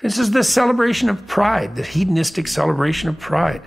This is the celebration of pride, the hedonistic celebration of pride.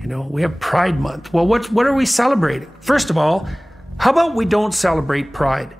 You know, we have Pride Month. Well, what, what are we celebrating? First of all, how about we don't celebrate pride?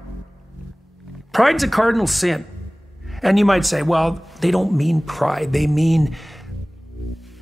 Pride's a cardinal sin. And you might say, well, they don't mean pride. They mean,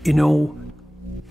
you know,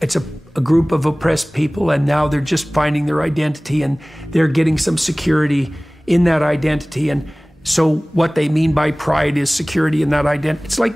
it's a, a group of oppressed people, and now they're just finding their identity and they're getting some security in that identity. And so, what they mean by pride is security in that identity. It's like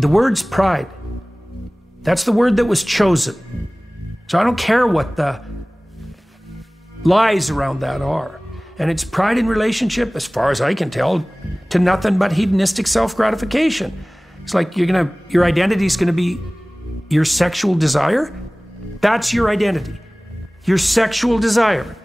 the word's pride. That's the word that was chosen. So, I don't care what the lies around that are. And it's pride in relationship, as far as I can tell, to nothing but hedonistic self gratification. It's like you're gonna, your identity is gonna be your sexual desire. That's your identity, your sexual desire.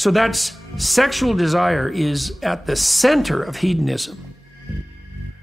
So that's sexual desire is at the center of hedonism.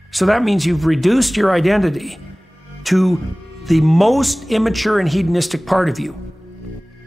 So that means you've reduced your identity to the most immature and hedonistic part of you.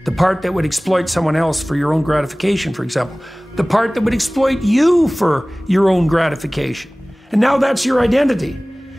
The part that would exploit someone else for your own gratification, for example. The part that would exploit you for your own gratification. And now that's your identity.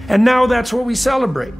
And now that's what we celebrate.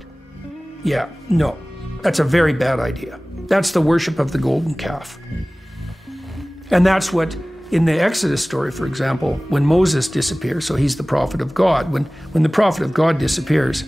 Yeah, no, that's a very bad idea. That's the worship of the golden calf. And that's what, in the Exodus story, for example, when Moses disappears, so he's the prophet of God, when, when the prophet of God disappears,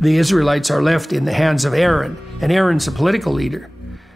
the Israelites are left in the hands of Aaron, and Aaron's a political leader.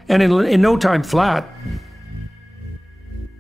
And in, in no time flat,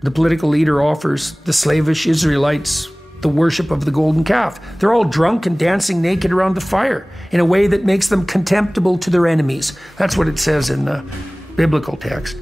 the political leader offers the slavish Israelites the worship of the golden calf. They're all drunk and dancing naked around the fire in a way that makes them contemptible to their enemies. That's what it says in the biblical text.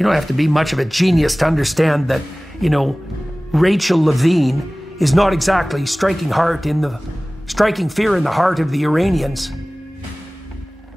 You don't have to be much of a genius to understand that, you know, Rachel Levine is not exactly striking heart in the striking fear in the heart of the Iranians.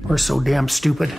We're so damn stupid.